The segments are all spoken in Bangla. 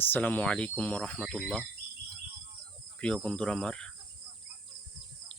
আসসালামু আলাইকুম রহমতুল্লাহ প্রিয় বন্ধুরা আমার,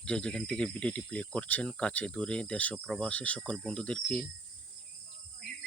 যে যেখান থেকে ভিডিওটি প্লে করছেন, কাছে দূরে, দেশ ও প্রবাসে সকল বন্ধুদেরকে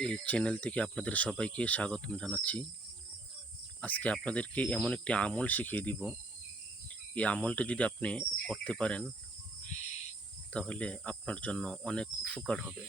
এই চ্যানেল থেকে আপনাদের সবাইকে স্বাগতম জানাচ্ছি। আজকে আপনাদেরকে এমন একটি আমল শিখিয়ে দিব। এই আমলটি যদি আপনি করতে পারেন, তাহলে আপনার জন্য অনেক উপকার হবে।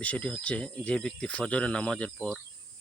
বিষয়টি হচ্ছে, যে ব্যক্তি ফজরের নামাজের পর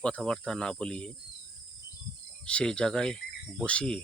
কথাবার্তা না বলিয়ে সেই জায়গায় বসিয়ে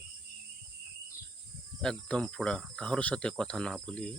একদম পুরা কারোর সাথে কথা না বলিয়ে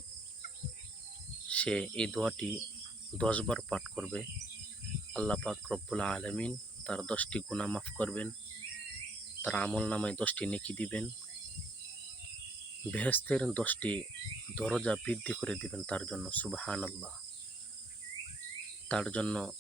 সে এই দোয়াটি দশবার পাঠ করবে। আল্লাহ পাক রব্বুল আলমিন তার দশটি গুণা মাফ করবেন, তার আমল নামায় দশটি নেকি দিবেন বেহেস্তের দশটি দরজা বৃদ্ধি করে দিবেন তার জন্য সুবাহান আল্লাহ তার জন্য,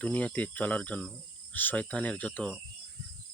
দুনিয়াতে চলার জন্য, শয়তানের যত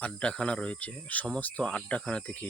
আড্ডাখানা রয়েছে। সমস্ত আড্ডাখানা থেকে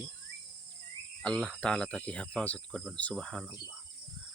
আল্লাহ তাআলা তাকে হেফাজত করবেন সুবাহান আল্লাহ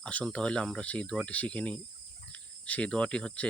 আসুন তাহলে আমরা সেই দোয়াটি শিখে নিই। সেই দোয়াটি হচ্ছে,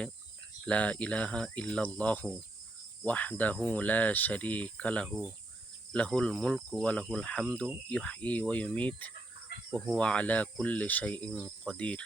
লা ইলাহা ইল্লাল্লাহু ওয়াহদাহু লা শারীকা লাহু, লাহুল মুলকু ওয়া লাহুল হামদু ইউহয়ি ওয়া ইউমিত, ওয়া হুয়া আলা কুল্লি শাইইন কদির।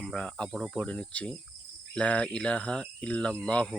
আমরা আবারও পড়ে নিচ্ছি, লা ইলাহা ইল্লাল্লাহু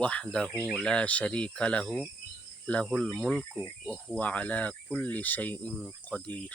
ওয়াহদাহু লা শারীকা লাহু লাহুল মুলকু ওয়া হুয়া আলা কুল্লি শাইইন কদির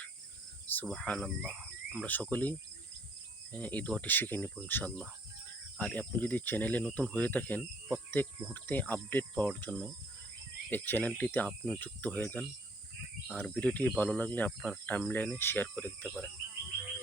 সুবহানাল্লাহ। আমরা সকলেই এই দোয়াটি শিখে নেব ইনশাল্লাহ আর আপনি যদি চ্যানেলে নতুন হয়ে থাকেন, প্রত্যেক মুহূর্তে আপডেট পাওয়ার জন্য এই চ্যানেলটিতে আপনিও যুক্ত হয়ে যান। আর ভিডিওটি ভালো লাগলে আপনার টাইমলাইনে শেয়ার করে দিতে পারেন।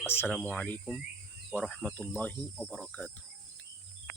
আসসালামু আলাইকুম ওরহমতুল্লাহি ওবরাকাতুহ